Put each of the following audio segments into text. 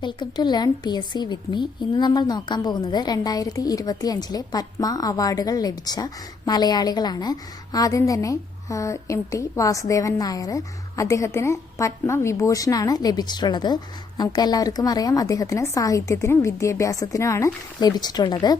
Welcome to learn P S C with me ഇന്ന് നമ്മൾ നോക്കാൻ പോകുന്നത് രണ്ടായിരത്തി ഇരുപത്തി അഞ്ചിലെ പത്മ അവാർഡുകൾ ലഭിച്ച മലയാളികളാണ്. ആദ്യം തന്നെ എം ടി വാസുദേവൻ നായർ. അദ്ദേഹത്തിന് പത്മവിഭൂഷണാണ് ലഭിച്ചിട്ടുള്ളത്. നമുക്ക് എല്ലാവർക്കും അറിയാം അദ്ദേഹത്തിന് സാഹിത്യത്തിനും വിദ്യാഭ്യാസത്തിനുമാണ് ലഭിച്ചിട്ടുള്ളത്.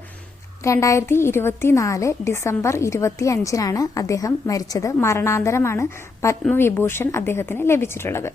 രണ്ടായിരത്തി ഇരുപത്തി നാല് ഡിസംബർ ഇരുപത്തി അഞ്ചിനാണ് അദ്ദേഹം മരിച്ചത്. മരണാന്തരമാണ് പത്മവിഭൂഷൺ അദ്ദേഹത്തിന് ലഭിച്ചിട്ടുള്ളത്.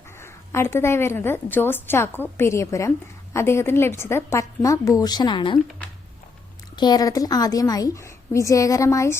അടുത്തതായി വരുന്നത് ജോസ് ചാക്കോ പെരിയപുരം. അദ്ദേഹത്തിന് ലഭിച്ചത് പത്മഭൂഷണാണ് കേരളത്തിൽ ആദ്യമായി വിജയകരമായി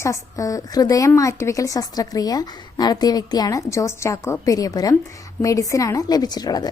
ഹൃദയം മാറ്റിവെക്കൽ ശസ്ത്രക്രിയ നടത്തിയ വ്യക്തിയാണ് ജോസ് ചാക്കോ പെരിയപുരം. മെഡിസിനാണ് ലഭിച്ചിട്ടുള്ളത്.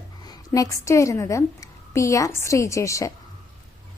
നെക്സ്റ്റ് വരുന്നത് പി ആർ ശ്രീജേഷ്.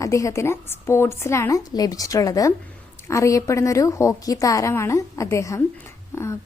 അദ്ദേഹത്തിന് സ്പോർട്സിലാണ് ലഭിച്ചിട്ടുള്ളത്. അറിയപ്പെടുന്നൊരു ഹോക്കി താരമാണ് അദ്ദേഹം.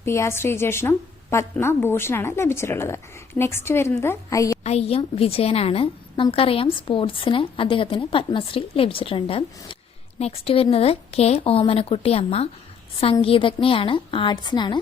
പി ആർ ശ്രീജേഷനും പത്മഭൂഷണാണ് ലഭിച്ചിട്ടുള്ളത്. നെക്സ്റ്റ് വരുന്നത് ഐ എം വിജയനാണ്. നമുക്കറിയാം സ്പോർട്സിന് അദ്ദേഹത്തിന് പത്മശ്രീ ലഭിച്ചിട്ടുണ്ട്. നെക്സ്റ്റ് വരുന്നത് കെ ഓമനക്കുട്ടി അമ്മ. സംഗീതജ്ഞയാണ് ആർട്സിനാണ്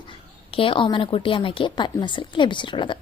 കെ ഓമനക്കുട്ടി അമ്മയ്ക്ക് പത്മശ്രീ ലഭിച്ചിട്ടുള്ളത്.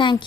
താങ്ക്